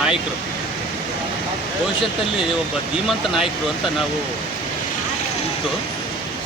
ನಾಯಕರು. ಭವಿಷ್ಯದಲ್ಲಿ ಒಬ್ಬ ಧೀಮಂತ ನಾಯಕರು ಅಂತ ನಾವು ಇತ್ತು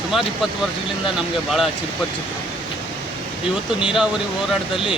ಸುಮಾರು ಇಪ್ಪತ್ತು ವರ್ಷಗಳಿಂದ ನಮಗೆ ಭಾಳ ಚಿರಪರಿಚಿತರು. ಇವತ್ತು ನೀರಾವರಿ ಹೋರಾಟದಲ್ಲಿ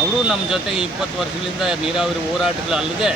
ಅವರು ನಮ್ಮ ಜೊತೆಗೆ ಇಪ್ಪತ್ತು ವರ್ಷಗಳಿಂದ ನೀರಾವರಿ ಹೋರಾಟಗಳಲ್ಲದೆ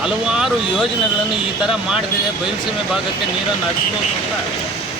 ಹಲವಾರು ಯೋಜನೆಗಳನ್ನು ಈ ಥರ ಮಾಡಿದರೆ ಬಯಲುಸೀಮೆ ಭಾಗಕ್ಕೆ ನೀರನ್ನು ಹರಿಸ್ಬೋದು ಅಂತ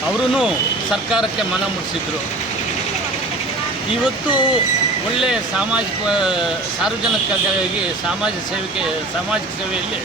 ಅವರೂ ಸರ್ಕಾರಕ್ಕೆ ಮನ ಮುಟ್ಟಿಸಿದ್ರು. ಇವತ್ತು ಒಳ್ಳೆಯ ಸಾಮಾಜಿಕ ಸಾರ್ವಜನಿಕವಾಗಿ ಸಾಮಾಜಿಕ ಸೇವೆಗೆ, ಸಾಮಾಜಿಕ ಸೇವೆಯಲ್ಲಿ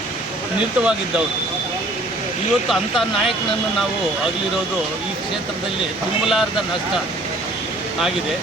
ನಿರತವಾಗಿದ್ದವರು. ಇವತ್ತು ಅಂಥ ನಾಯಕನನ್ನು ನಾವು ಆಗಲಿರೋದು ಈ ಕ್ಷೇತ್ರದಲ್ಲಿ ತುಂಬಲಾರದ ನಷ್ಟ. ಆಗಿದೆ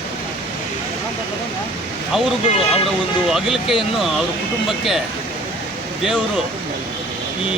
ಅವ್ರಿಗೂ ಅವರ ಒಂದು ಅಗಲಿಕೆಯನ್ನು ಅವರ ಕುಟುಂಬಕ್ಕೆ ದೇವರು ಈ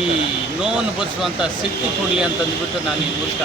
ನೋವನ್ನು ಭರಿಸುವಂಥ ಶಕ್ತಿ ಕೊಡಲಿ ಅಂತಂದ್ಬಿಟ್ಟು ನಾನು ಈ ಮೂಲಕ.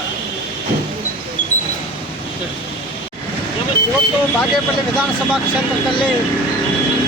ಇವತ್ತು ಬಾಗೇಪಲ್ಲಿ ವಿಧಾನಸಭಾ ಕ್ಷೇತ್ರದಲ್ಲಿ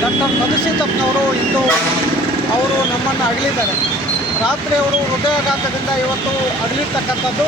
ಡಾಕ್ಟರ್ ಮಧುಸಿದ್ದಪ್ಪನವರು ಇಂದು ಅವರು ನಮ್ಮನ್ನು ಅಗಲಿದ್ದಾರೆ ರಾತ್ರಿ ಅವರು ಹೃದಯಾಘಾತದಿಂದ ಇವತ್ತು ಅಗಲಿರ್ತಕ್ಕಂಥದ್ದು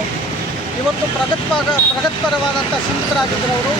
ಇವತ್ತು ಪ್ರಗತ್ಪರ ಪ್ರಗತ್ಪರವಾದಂಥ ಅವರು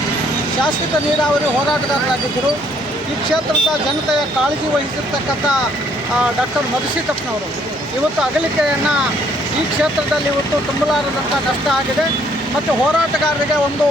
ಶಾಶ್ವತ ನೀರಾವರಿ ಹೋರಾಟಗಾರರಾಗಿದ್ದರು. ಈ ಕ್ಷೇತ್ರದ ಜನತೆಯ ಕಾಳಜಿ ವಹಿಸಿರ್ತಕ್ಕಂಥ ಡಾಕ್ಟರ್ ಮಧುಸೀತಪ್ಪನವರು ಇವತ್ತು ಅಗಲಿಕೆಯನ್ನು ಈ ಕ್ಷೇತ್ರದಲ್ಲಿ ಇವತ್ತು ತುಂಬಲಾರದಂಥ ನಷ್ಟ ಆಗಿದೆ. ಮತ್ತು ಹೋರಾಟಗಾರರಿಗೆ ಒಂದು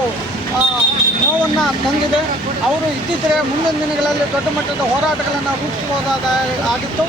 ನೋವನ್ನು ತಂದಿದೆ. ಅವರು ಇದ್ದಿದ್ದರೆ ಮುಂದಿನ ದಿನಗಳಲ್ಲಿ ದೊಡ್ಡ ಮಟ್ಟದ ಹೋರಾಟಗಳನ್ನು ರೂಪಿಸಬಹುದಾದ ಆಗಿತ್ತು.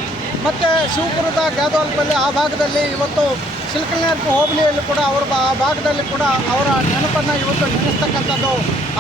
ಮತ್ತು ಶಿವಪುರದ ಗ್ಯಾದೋಲ್ಪಲ್ಲಿ ಆ ಭಾಗದಲ್ಲಿ ಇವತ್ತು ಸಿಲ್ಕಲ್ನೇರ್ಪು ಹೋಬಳಿಯಲ್ಲಿ ಕೂಡ ಅವರ ಆ ಭಾಗದಲ್ಲಿ ಕೂಡ ಅವರ ನೆನಪನ್ನು ಇವತ್ತು ನೆನೆಸ್ತಕ್ಕಂಥದ್ದು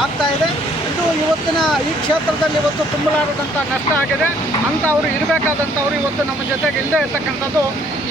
ಆಗ್ತಾ ಇದೆ. ಇದು ಇವತ್ತಿನ ಈ ಕ್ಷೇತ್ರದಲ್ಲಿ ಇವತ್ತು ತುಂಬಲಾರದಂಥ ನಷ್ಟ ಆಗಿದೆ. ಅಂತ ಅವರು ಇರಬೇಕಾದಂಥವ್ರು ಇವತ್ತು ನಮ್ಮ ಜೊತೆಗೆ ಇಲ್ಲದೆ ಇರ್ತಕ್ಕಂಥದ್ದು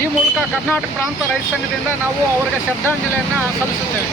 ಈ ಮೂಲಕ ಕರ್ನಾಟಕ ಪ್ರಾಂತ ರೈತ ಸಂಘದಿಂದ ನಾವು ಅವರಿಗೆ ಶ್ರದ್ಧಾಂಜಲಿಯನ್ನು ಸಲ್ಲಿಸುತ್ತೇವೆ.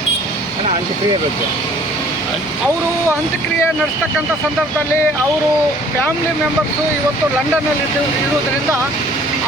ಅವರು ಅಂತ್ಯಕ್ರಿಯೆ ನಡೆಸ್ತಕ್ಕಂಥ ಸಂದರ್ಭದಲ್ಲಿ ಅವರು ಫ್ಯಾಮಿಲಿ ಮೆಂಬರ್ಸು ಇವತ್ತು ಲಂಡನ್ನಲ್ಲಿ ಇದ್ದು ಇರುವುದರಿಂದ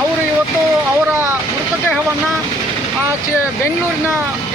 ಅವರು ಇವತ್ತು ಅವರ ಮೃತದೇಹವನ್ನು ಚೆ ಬೆಂಗಳೂರಿನ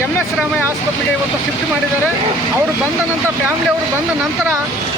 ಎಂ ಎಸ್ ರಾಮಯ್ಯ ಆಸ್ಪತ್ರೆಗೆ ಇವತ್ತು ಶಿಫ್ಟ್ ಮಾಡಿದ್ದಾರೆ. ಅವರು ಬಂದ ನಂತರ, ಫ್ಯಾಮಿಲಿ ಅವರು ಬಂದ ನಂತರ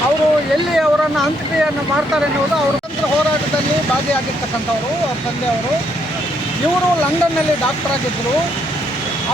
ಅವರು ಎಲ್ಲಿ ಅವರನ್ನು ಅಂತ್ಯಕ್ರಿಯೆಯನ್ನು ಮಾಡ್ತಾರೆ ಅನ್ನೋದು ಅವರು ಹೋರಾಟದಲ್ಲಿ ಭಾಗಿಯಾಗಿರ್ತಕ್ಕಂಥವ್ರು, ಅವ್ರ ತಂದೆಯವರು ಇವರು ಲಂಡನ್ನಲ್ಲಿ ಡಾಕ್ಟರ್ ಆಗಿದ್ದರು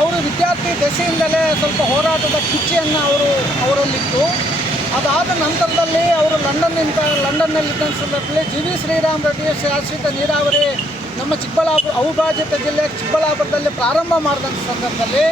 ಅವರು ವಿದ್ಯಾರ್ಥಿ ದೆಸೆಯಿಂದಲೇ ಸ್ವಲ್ಪ ಹೋರಾಟದ ಕಿಚ್ಚೆಯನ್ನು ಅವರು ಅವರಲ್ಲಿತ್ತು. ಅದಾದ ನಂತರದಲ್ಲಿ ಅವರು ಲಂಡನ್ನಿಂದ ಲಂಡನ್ನಲ್ಲಿದ್ದ ಸಂದರ್ಭದಲ್ಲಿ ಜಿ ವಿ ಶ್ರೀರಾಮ್ ರೆಡ್ಡಿ, ಶಾಶ್ವತ ನೀರಾವರಿ ನಮ್ಮ ಚಿಕ್ಕಬಳ್ಳಾಪುರ ಅವಿಭಾಜಿತ ಜಿಲ್ಲೆ ಚಿಕ್ಕಬಳ್ಳಾಪುರದಲ್ಲಿ ಪ್ರಾರಂಭ ಮಾಡಿದಂಥ ಸಂದರ್ಭದಲ್ಲಿ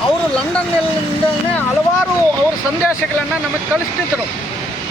ಅವರು ಲಂಡನ್ನಿಂದಲೇ ಹಲವಾರು ಅವರ ಸಂದೇಶಗಳನ್ನು ನಮಗೆ ಕಳಿಸ್ತಿದ್ದರು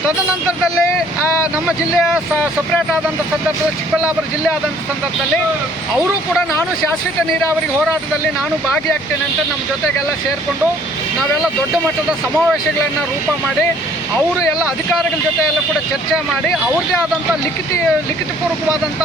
ತದನಂತರದಲ್ಲಿ ನಮ್ಮ ಜಿಲ್ಲೆಯ ಸಪ್ರೇಟ್ ಆದಂಥ ಸಂದರ್ಭದಲ್ಲಿ, ಚಿಕ್ಕಬಳ್ಳಾಪುರ ಜಿಲ್ಲೆ ಆದಂಥ ಸಂದರ್ಭದಲ್ಲಿ ಅವರು ಕೂಡ ನಾನು ಶಾಶ್ವತ ನೀರಾವರಿ ಹೋರಾಟದಲ್ಲಿ ನಾನು ಭಾಗಿಯಾಗ್ತೇನೆ ಅಂತ ನಮ್ಮ ಜೊತೆಗೆಲ್ಲ ಸೇರಿಕೊಂಡು ನಾವೆಲ್ಲ ದೊಡ್ಡ ಮಟ್ಟದ ಸಮಾವೇಶಗಳನ್ನು ರೂಪ ಮಾಡಿ ಅವರು ಎಲ್ಲ ಅಧಿಕಾರಿಗಳ ಜೊತೆ ಎಲ್ಲ ಕೂಡ ಚರ್ಚೆ ಮಾಡಿ ಅವ್ರದ್ದೇ ಆದಂಥ ಲಿಖಿತ, ಲಿಖಿತಪೂರ್ವಕವಾದಂಥ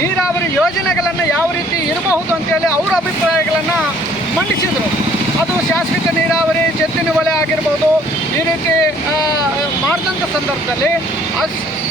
ನೀರಾವರಿ ಯೋಜನೆಗಳನ್ನು ಯಾವ ರೀತಿ ಇರಬಹುದು ಅಂತೇಳಿ ಅವರ ಅಭಿಪ್ರಾಯಗಳನ್ನು ಮಂಡಿಸಿದರು. ಅದು ಶಾಶ್ವತ ನೀರಾವರಿ ಜತ್ತಿನ ಒಲೆ ಆಗಿರ್ಬೋದು, ಈ ರೀತಿ ಮಾಡಿದಂಥ ಸಂದರ್ಭದಲ್ಲಿ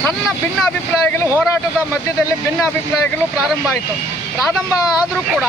ಸಣ್ಣ ಭಿನ್ನಾಭಿಪ್ರಾಯಗಳು, ಹೋರಾಟದ ಮಧ್ಯದಲ್ಲಿ ಭಿನ್ನಾಭಿಪ್ರಾಯಗಳು ಪ್ರಾರಂಭ ಆಯಿತು. ಪ್ರಾರಂಭ ಆದರೂ ಕೂಡ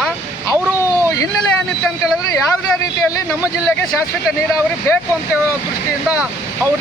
ಅವರು ಹಿನ್ನೆಲೆ ಏನಿತ್ತು ಅಂತ ಹೇಳಿದ್ರೆ ಯಾವುದೇ ರೀತಿಯಲ್ಲಿ ನಮ್ಮ ಜಿಲ್ಲೆಗೆ ಶಾಶ್ವತ ನೀರಾವರಿ ಬೇಕು ಅಂತ ದೃಷ್ಟಿಯಿಂದ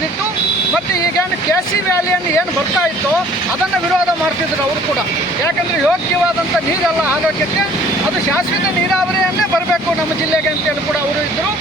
ನಿಂತು ಮತ್ತು ಈಗೇನು ಕೆ ಸಿ ವ್ಯಾಲಿಯನ್ನು ಏನು ಬರ್ತಾ ಇತ್ತು ಅದನ್ನು ವಿರೋಧ ಮಾಡ್ತಿದ್ರು ಅವರು ಕೂಡ. ಯಾಕಂದರೆ ಯೋಗ್ಯವಾದಂಥ ನೀರೆಲ್ಲ ಆರೋಗ್ಯಕ್ಕೆ ಅದು ಶಾಶ್ವತ ನೀರಾವರಿಯನ್ನೇ ಬರಬೇಕು ನಮ್ಮ ಜಿಲ್ಲೆಗೆ ಅಂತೇಳಿ ಕೂಡ ಅವರು ಇದ್ದರು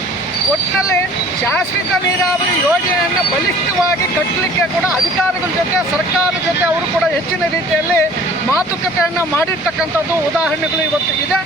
ಒಟ್ಟಿನಲ್ಲಿ ಶಾಶ್ವತ ನೀರಾವರಿ ಯೋಜನೆಯನ್ನು ಬಲಿಷ್ಠವಾಗಿ ಕಟ್ಟಲಿಕ್ಕೆ ಕೂಡ ಸರ್ಕಾರದ ಜೊತೆ ಅವರು ಕೂಡ ಹೆಚ್ಚಿನ ರೀತಿಯಲ್ಲಿ ಮಾತುಕತೆಯನ್ನು ಮಾಡಿರ್ತಕ್ಕಂಥದ್ದು ಉದಾಹರಣೆಗಳು ಇವತ್ತು ಇದೆ.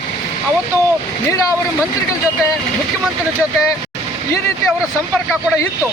ಅವತ್ತು ನೀರಾವರಿ ಮಂತ್ರಿಗಳ ಜೊತೆ, ಮುಖ್ಯಮಂತ್ರಿಗಳ ಜೊತೆ ಈ ರೀತಿ ಅವರ ಸಂಪರ್ಕ ಕೂಡ ಇತ್ತು.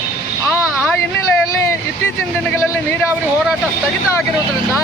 ಆ ಆ ಹಿನ್ನೆಲೆಯಲ್ಲಿ ಇತ್ತೀಚಿನ ದಿನಗಳಲ್ಲಿ ನೀರಾವರಿ ಹೋರಾಟ ಸ್ಥಗಿತ ಆಗಿರುವುದರಿಂದ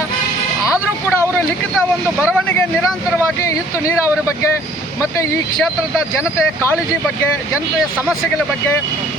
ಆದರೂ ಕೂಡ ಅವರು ಲಿಖಿತ ಒಂದು ಬರವಣಿಗೆ ನಿರಂತರವಾಗಿ ಇತ್ತು ನೀರಾವರಿ ಬಗ್ಗೆ. ಮತ್ತು ಈ ಕ್ಷೇತ್ರದ ಜನತೆ ಕಾಳಜಿ ಬಗ್ಗೆ, ಜನತೆಯ ಸಮಸ್ಯೆಗಳ ಬಗ್ಗೆ,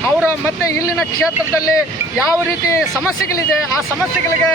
ಅವರ ಮತ್ತು ಇಲ್ಲಿನ ಕ್ಷೇತ್ರದಲ್ಲಿ ಯಾವ ರೀತಿ ಸಮಸ್ಯೆಗಳಿದೆ, ಆ ಸಮಸ್ಯೆಗಳಿಗೆ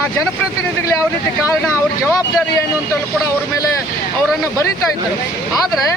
ಆ ಜನಪ್ರತಿನಿಧಿಗಳು ಯಾವ ರೀತಿ ಕಾರಣ, ಅವ್ರ ಜವಾಬ್ದಾರಿ ಏನು ಅಂತೇಳಿ ಕೂಡ ಅವ್ರ ಮೇಲೆ ಅವರನ್ನು ಬರೀತಾ ಇದ್ದರು. ಆದರೆ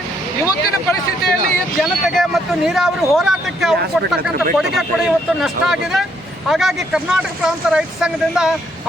ಇವತ್ತಿನ ಪರಿಸ್ಥಿತಿಯಲ್ಲಿ ಜನತೆಗೆ ಮತ್ತು ನೀರಾವರಿ ಹೋರಾಟಕ್ಕೆ ಅವರು ಕೊಡ್ತಕ್ಕಂಥ ಕೊಡುಗೆ ಕೂಡ ಇವತ್ತು ನಷ್ಟ ಆಗಿದೆ. ಹಾಗಾಗಿ ಕರ್ನಾಟಕ ಪ್ರಾಂತ ರೈತ ಸಂಘದಿಂದ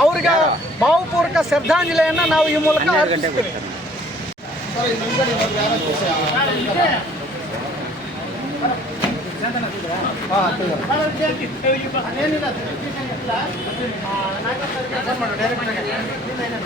ಅವರಿಗೆ ಭಾವಪೂರ್ವಕ ಶ್ರದ್ಧಾಂಜಲಿಯನ್ನು ನಾವು ಈ ಮೂಲಕ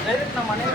ಡೈರೆಕ್ಟ್ ನಮ್ಮ ಮನೆಯಲ್ಲಿ